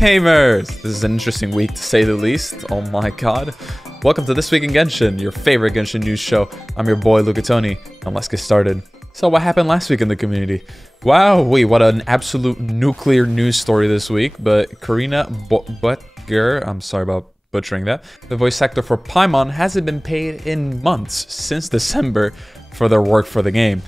gamers! This is an interesting week to say the least. Oh my god. Welcome to This Week in Genshin, your favorite Genshin news show. I'm your boy Luca LucaTony, and let's get started. So what happened last week in the community? Wow, wait, what an absolute nuclear news story this week, but Corina Boettger, I'm sorry about butchering that, the voice actor for Paimon hasn't been paid in months, since December, for their work for the game.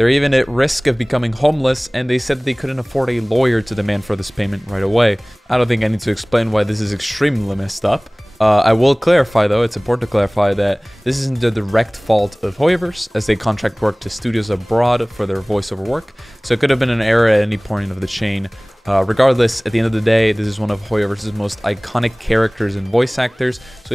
They're even at risk of becoming homeless, and they said they couldn't afford a lawyer to demand for this payment right away. I don't think I need to explain why this is extremely messed up. Uh, I will clarify though, it's important to clarify that this isn't the direct fault of Hoyoverse, as they contract work to studios abroad for their voiceover work, so it could have been an error at any point of the chain. Uh, regardless, at the end of the day, this is one of Hoyoverse's most iconic characters and voice actors, so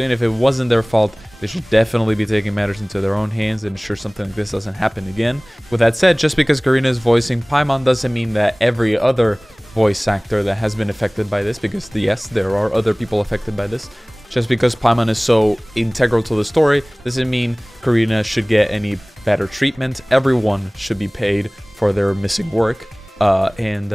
even if it wasn't their fault, they should definitely be taking matters into their own hands and ensure something like this doesn't happen again. With that said, just because Corina is voicing Paimon doesn't mean that every other voice actor that has been affected by this, because yes, there are other people affected by this, just because Paimon is so integral to the story doesn't mean Corina should get any better treatment. Everyone should be paid for their missing work. Uh, and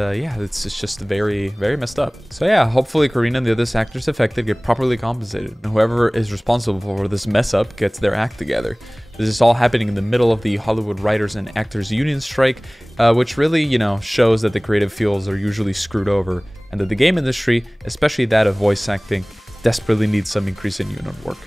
uh, yeah, it's, it's just very, very messed up. So yeah, hopefully Corina and the other actors affected get properly compensated. And whoever is responsible for this mess up gets their act together. This is all happening in the middle of the Hollywood Writers and Actors Union strike, uh, which really, you know, shows that the creative fields are usually screwed over and that the game industry, especially that of voice acting, desperately needs some increase in union work.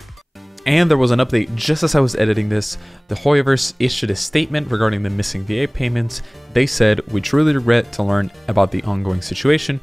And there was an update just as I was editing this. The Hoyoverse issued a statement regarding the missing VA payments. They said, We truly regret to learn about the ongoing situation.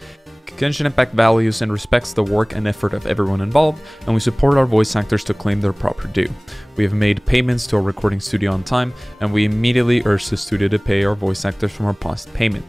Genshin Impact values and respects the work and effort of everyone involved, and we support our voice actors to claim their proper due. We have made payments to our recording studio on time, and we immediately urge the studio to pay our voice actors from our past payment.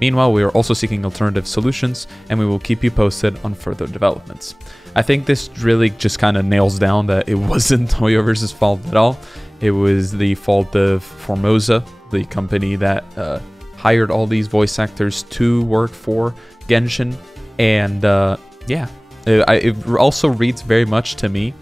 Meanwhile, we are also seeking alternative solutions, and we will keep you posted on further developments. I think this really just kind of nails down that it wasn't Hoyoverse's fault at all. It was the fault of Formosa, the company that uh, hired all these voice actors to work for Genshin. And uh, yeah, it, it, also reads very much to me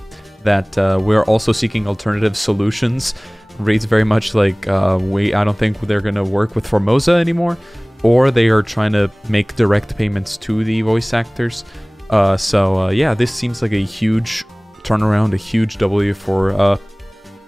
that uh, we're also seeking alternative solutions. Reads very much like, uh, we, I don't think they're going to work with Formosa anymore, or they are trying to make direct payments to the voice actors. Uh, so uh, yeah, this seems like a huge turnaround, a huge W for uh,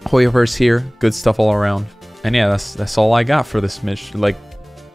Hoyoverse here. Good stuff all around. And yeah, that's that's all I got for this mission. Like,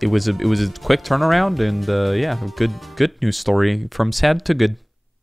it was a it was a quick turnaround, and uh, yeah, good good news story from sad to good.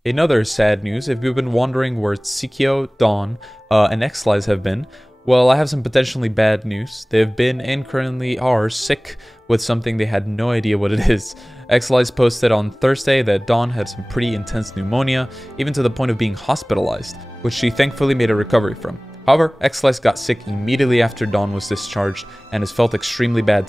Another sad news, if you've been wondering where Tsikyo, Dawn, uh, and Xlice have been, well, I have some potentially bad news. They've been and currently are sick with something they had no idea what it is. Xlice posted on Thursday that Dawn had some pretty intense pneumonia, even to the point of being hospitalized, which she thankfully made a recovery from. However, Xlice got sick immediately after Dawn was discharged and has felt extremely bad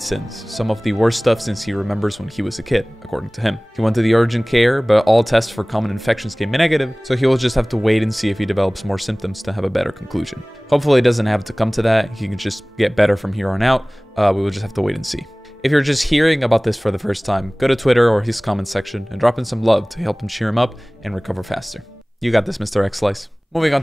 since, some of the worst stuff since he remembers when he was a kid, according to him. He went to the urgent care, but all tests for common infections came negative, so he will just have to wait and see if he develops more symptoms to have a better conclusion. Hopefully it doesn't have to come to that, he can just get better from here on out, uh, we will just have to wait and see. If you're just hearing about this for the first time, go to Twitter or his comment section and drop in some love to help him cheer him up and recover faster. You got this, Mr. X-Slice. Moving on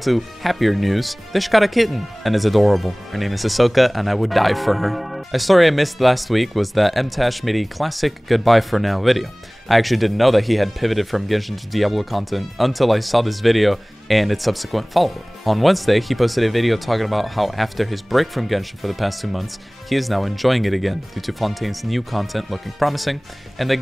to happier news, Dish got a kitten and is adorable. Her name is Ahsoka and I would die for her. A story I missed last week was that Mtashed made a classic goodbye for now video. I actually didn't know that he had pivoted from Genshin to Diablo content until I saw this video and its subsequent follow-up. On Wednesday, he posted a video talking about how after his break from Genshin for the past two months, he is now enjoying it again due to Fontaine's new content looking promising, and that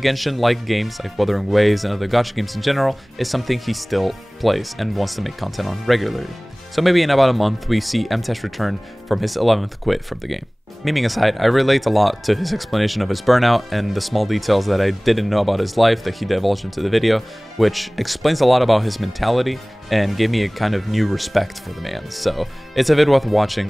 Genshin-like games like Wuthering Waves and other gacha games in general is something he still plays and wants to make content on regularly. So maybe in about a month, we see Mtesh return from his 11th quit from the game. Memeing aside, I relate a lot to his explanation of his burnout and the small details that I didn't know about his life that he divulged into the video, which explains a lot about his mentality and gave me a kind of new respect for the man. So it's a vid worth watching,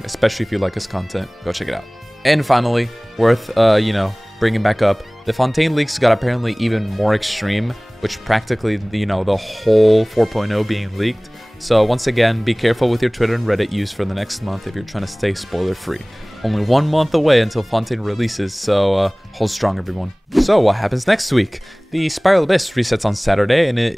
especially if you like his content. Go check it out. And finally, worth, uh, you know, bringing back up, the Fontaine leaks got apparently even more extreme, which practically, you know, the whole 4.0 being leaked. So once again, be careful with your Twitter and Reddit use for the next month if you're trying to stay spoiler free. Only one month away until Fontaine releases, so uh, hold strong everyone. So what happens next week? The Spiral Abyss resets on Saturday and it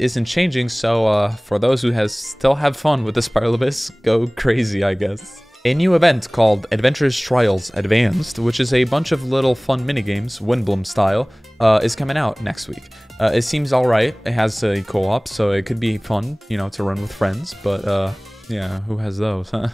isn't changing, so uh, for those who has still have fun with the Spiral Abyss, go crazy I guess. a new event called Adventurous Trials Advanced, which is a bunch of little fun minigames, Windblume style, uh, is coming out next week. Uh, it seems alright. It has a co-op, so it could be fun, you know, to run with friends, but uh, yeah, who has those, huh?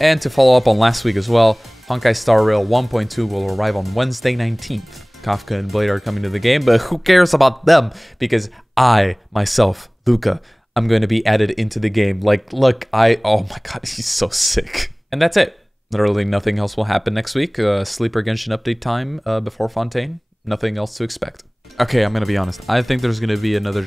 And to follow up on last week as well, Honkai Star Rail 1.2 will arrive on Wednesday 19th. Kafka and Blade are coming to the game, but who cares about them? Because I, myself, Luca, I'm going to be added into the game. Like, look, I, oh my god, he's so sick. And that's it. Literally nothing else will happen next week. Uh, Sleeper Genshin update time uh, before Fontaine. Nothing else to expect. Okay, I'm gonna be honest. I think there's gonna be another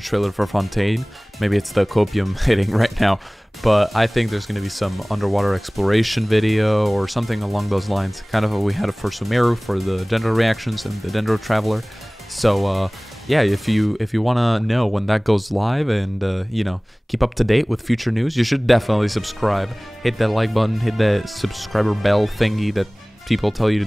trailer for Fontaine. Maybe it's the copium hitting right now, but I think there's gonna be some underwater exploration video or something along those lines. Kind of what we had for Sumeru for the Dendro reactions and the Dendro Traveler. So uh, yeah, if you if you want to know when that goes live and uh, you know keep up to date with future news, you should definitely subscribe. Hit that like button, hit that subscriber bell thingy that people tell you to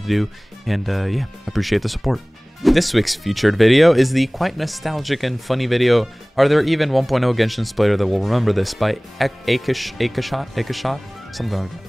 do, and uh, yeah, appreciate the support. This week's featured video is the quite nostalgic and funny video Are There Even 1.0 Genshin player that will remember this by Akish, Akashot, Akashot, something like that.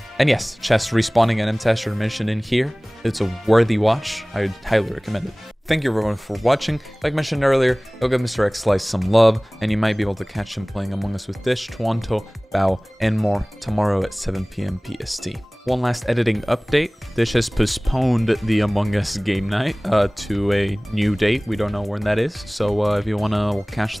And yes, chest respawning and M-Tester mentioned in here. It's a worthy watch. I highly recommend it. Thank you everyone for watching. Like mentioned earlier, go give Mr. X Slice some love, and you might be able to catch him playing Among Us with Dish, Twanto, Bao, and more tomorrow at 7 p.m. PST. One last editing update. Dish has postponed the Among Us game night uh, to a new date. We don't know when that is, so uh, if you want to catch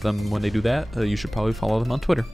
them when they do that, uh, you should probably follow them on Twitter.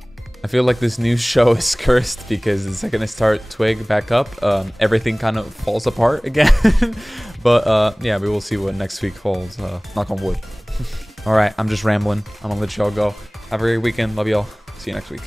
I feel like this new show is cursed because the second I start Twig back up, um, everything kind of falls apart again. but uh, yeah, we will see what next week holds. Uh, knock on wood. all right, I'm just rambling. I'm gonna let y'all go. Have a great weekend. Love y'all. See you next week.